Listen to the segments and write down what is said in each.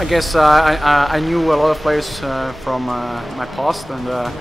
I guess uh, I, I knew a lot of players uh, from uh, my past, and uh,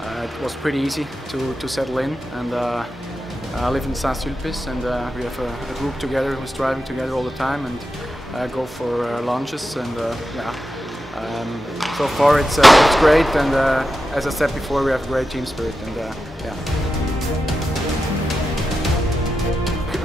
uh, it was pretty easy to, to settle in. And I live in Saint Sulpice, and we have a, a, group together who's driving together all the time and go for lunches. And yeah, um, so far it's it's great. And as I said before, we have a great team spirit. And yeah.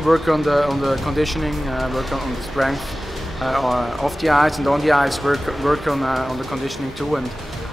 Work on the on the conditioning, uh, work on, on the strength uh, off the ice and on the ice. Work work on uh, on the conditioning too, and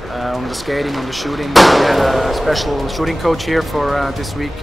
uh, on the skating, on the shooting. We had a special shooting coach here for uh, this week,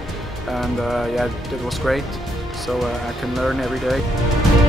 and yeah, that was great. So I can learn every day.